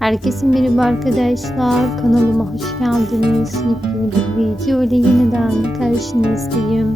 Herkese merhaba arkadaşlar. Kanalıma hoş geldiniz. Yepyeni bir video ile yeniden karşınızdayım.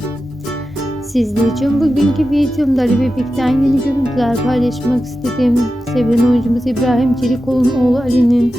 Sizler için bugünkü videomda Ali Bebek'ten yeni görüntüler paylaşmak istedim. Sevilen oyuncumuz İbrahim Çelikoğlu'nun oğlu Ali'nin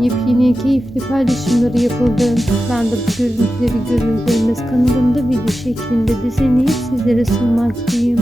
yepyeni keyifli paylaşımları yapıldı. Ben de bu görüntüleri görüntülerimiz kanalımda video şeklinde düzenleyip sizlere sunmaktayım.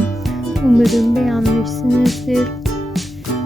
Umarım beğenmişsinizdir.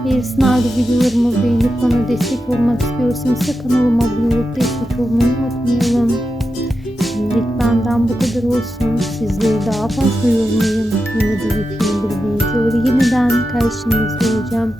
Eğer sınavda videolarımı beğenip bana destek olmak istiyorsanız kanalıma abone olup destek olmayı unutmayalım. Şimdilik benden bu kadar olsun. Sizleri daha fazla yormayın. Yeni bir yepyeni bir video ile yeniden karşınızda olacağım.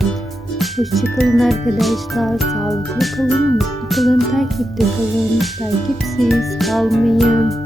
Hoşçakalın arkadaşlar. Sağlıklı kalın, mutlu kalın, takipte kalın. Takipsiz kalmayın.